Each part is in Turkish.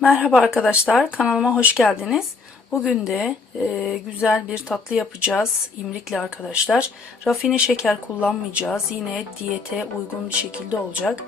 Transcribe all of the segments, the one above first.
Merhaba arkadaşlar, kanalıma hoş geldiniz. Bugün de e, güzel bir tatlı yapacağız imlikle arkadaşlar. Rafine şeker kullanmayacağız. Yine diyete uygun bir şekilde olacak.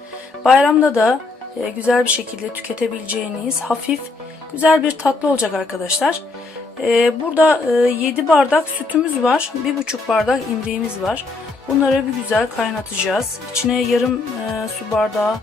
Bayramda da e, güzel bir şekilde tüketebileceğiniz hafif güzel bir tatlı olacak arkadaşlar. E, burada e, 7 bardak sütümüz var. 1,5 bardak imliğimiz var. Bunları bir güzel kaynatacağız. İçine yarım e, su bardağı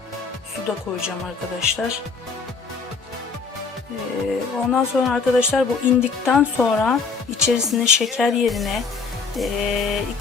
su da koyacağım arkadaşlar. Ee, Ondan sonra arkadaşlar bu indikten sonra içerisine şeker yerine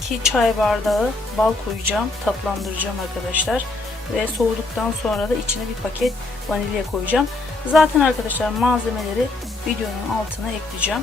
2 çay bardağı bal koyacağım. Tatlandıracağım arkadaşlar. Ve soğuduktan sonra da içine bir paket vanilya koyacağım. Zaten arkadaşlar malzemeleri videonun altına ekleyeceğim.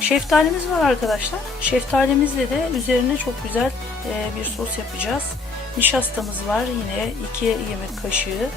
Şeftalimiz var arkadaşlar. Şeftalimizle de üzerine çok güzel e, bir sos yapacağız. Nişastamız var. Yine 2 yemek kaşığı.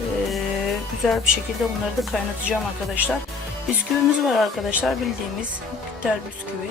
Ee, güzel bir şekilde bunları da kaynatacağım arkadaşlar. Bisküvimiz var arkadaşlar bildiğimiz bitter bisküvi.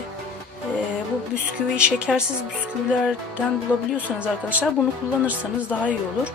Ee, bu bisküviyi şekersiz bisküvilerden bulabiliyorsanız arkadaşlar bunu kullanırsanız daha iyi olur.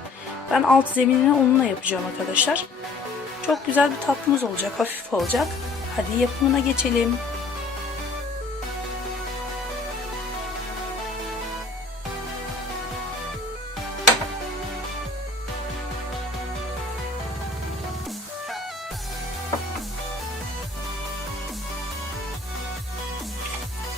Ben alt zeminini onunla yapacağım arkadaşlar. Çok güzel bir tatlımız olacak, hafif olacak. Hadi yapımına geçelim.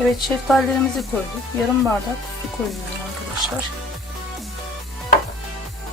Evet şeftalilerimizi koyduk. Yarım bardak su koyuyorum arkadaşlar.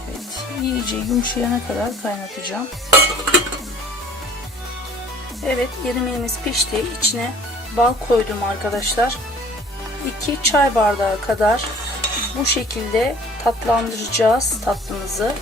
Evet iyice yumuşayana kadar kaynatacağım. Evet yemeğimiz pişti. İçine bal koydum arkadaşlar. 2 çay bardağı kadar bu şekilde tatlandıracağız tatlımızı.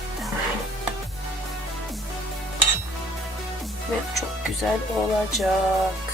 Ve çok güzel olacak.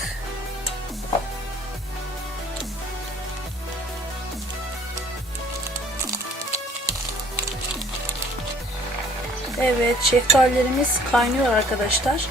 Evet şeftalilerimiz kaynıyor arkadaşlar.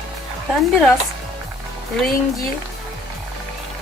Ben biraz rengi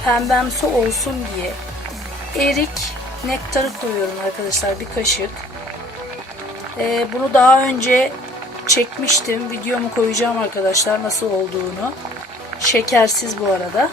pembemsi olsun diye erik nektarı koyuyorum arkadaşlar bir kaşık. Ee, bunu daha önce çekmiştim. Videomu koyacağım arkadaşlar nasıl olduğunu. Şekersiz bu arada.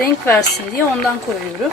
Renk versin diye ondan koyuyorum.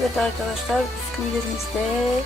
Evet arkadaşlar bisküvilerimizi de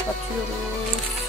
atıyoruz.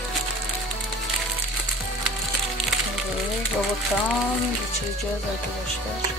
Şimdi robottan geçireceğiz arkadaşlar.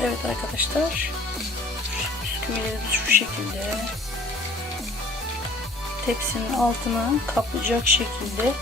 Evet arkadaşlar. Bisküvilerimiz şu şekilde. Tepsinin altını kaplayacak şekilde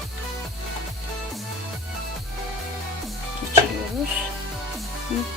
geçiriyoruz.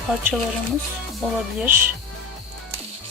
Parçalarımız olabilir.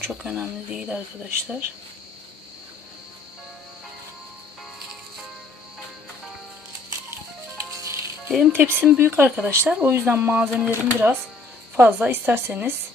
Çok önemli değil arkadaşlar. Benim tepsim büyük arkadaşlar. O yüzden malzemelerim biraz fazla. İsterseniz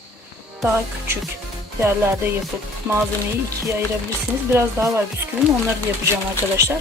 daha küçük yerlerde yapıp malzemeyi ikiye ayırabilirsiniz. Biraz daha var bisküvim. Onları da yapacağım arkadaşlar.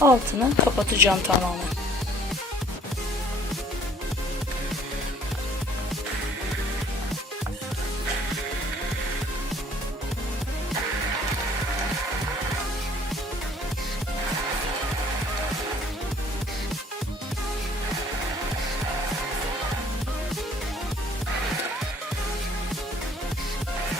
Altını kapatacağım tamamen.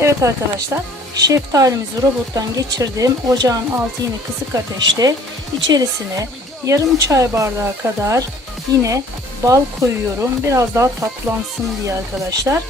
Evet arkadaşlar şeftalimizi robottan geçirdim. Ocağın altı yine kısık ateşte. İçerisine yarım çay bardağı kadar yine bal koyuyorum. Biraz daha tatlansın diye arkadaşlar.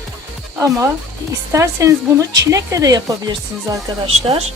Ama isterseniz bunu çilekle de yapabilirsiniz arkadaşlar.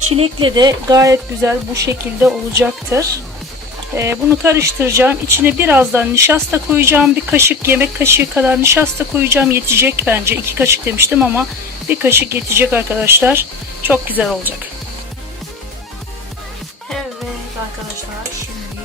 Çilekle de gayet güzel bu şekilde olacaktır. Ee, bunu karıştıracağım. İçine birazdan nişasta koyacağım. Bir kaşık yemek kaşığı kadar nişasta koyacağım. Yetecek bence. İki kaşık demiştim ama bir kaşık yetecek arkadaşlar. Çok güzel olacak. Evet arkadaşlar şimdi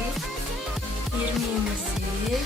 irmiğimizi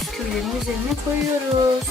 bisküvilerin üzerine koyuyoruz.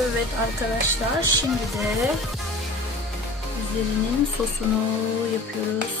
Evet arkadaşlar şimdi de üzerinin sosunu yapıyoruz.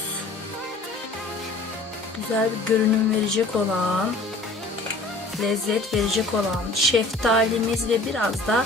Güzel bir görünüm verecek olan, lezzet verecek olan şeftalimiz ve biraz da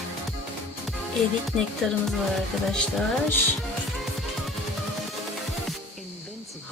erik nektarımız var arkadaşlar.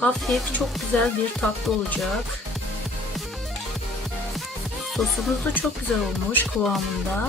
Hafif çok güzel bir tatlı olacak. Sosumuz da çok güzel olmuş kıvamında.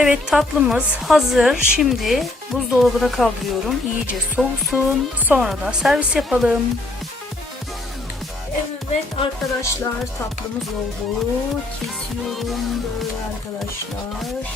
Evet tatlımız hazır. Şimdi buzdolabına kaldırıyorum. İyice soğusun. Sonra da servis yapalım. Evet arkadaşlar tatlımız oldu. Kesiyorum böyle arkadaşlar.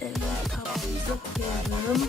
Evet tatlımızı koyalım.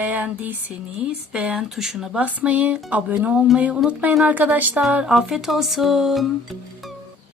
Beğendiyseniz beğen tuşuna basmayı, abone olmayı unutmayın arkadaşlar. Afiyet olsun.